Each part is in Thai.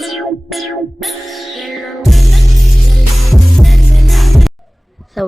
ส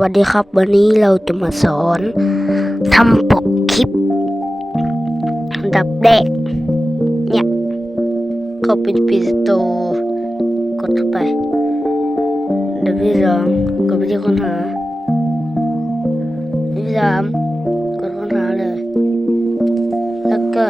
วัสดีครับ วันนี้เราจะมาสอนทำปกคลิปดับแรกเนี่ยเข้าไปที่พีสโตกดเข้าไปดับที่สองกดไปที่ค้นหาดับที่สามกดค้นหาเลย แล้วก็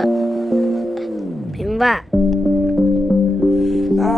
พิมพ์ว่า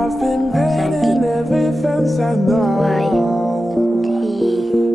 I've been painting every fence I know.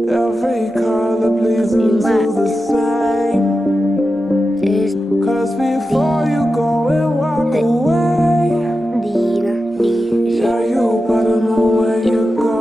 Every color bleeds into the same. Cause before you go and walk away, yeah, you better know where you're going.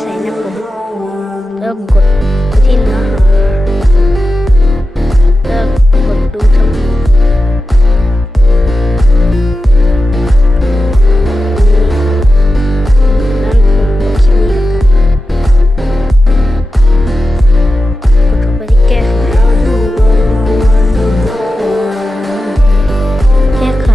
ใส่นะผมแล้วกดที่เนื้อ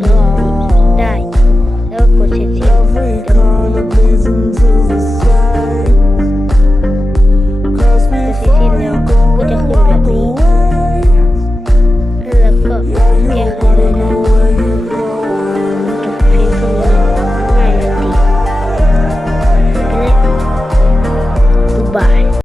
Come.